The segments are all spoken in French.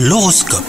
L'horoscope.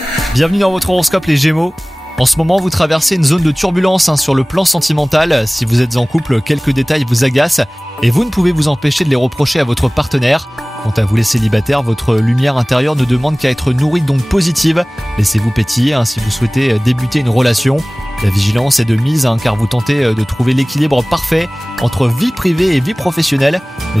Bienvenue dans votre horoscope les Gémeaux. En ce moment, vous traversez une zone de turbulence hein, sur le plan sentimental. Si vous êtes en couple, quelques détails vous agacent et vous ne pouvez vous empêcher de les reprocher à votre partenaire. Quant à vous les célibataires, votre lumière intérieure ne demande qu'à être nourrie d'ondes positives. Laissez-vous pétiller hein, si vous souhaitez débuter une relation. La vigilance est de mise hein, car vous tentez euh, de trouver l'équilibre parfait entre vie privée et vie professionnelle, mais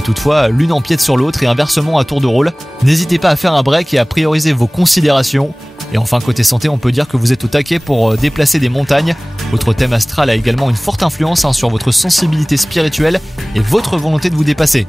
toutefois l'une empiète sur l'autre et inversement à tour de rôle. N'hésitez pas à faire un break et à prioriser vos considérations. Et enfin côté santé, on peut dire que vous êtes au taquet pour euh, déplacer des montagnes. Votre thème astral a également une forte influence hein, sur votre sensibilité spirituelle et votre volonté de vous dépasser.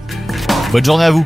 Bonne journée à vous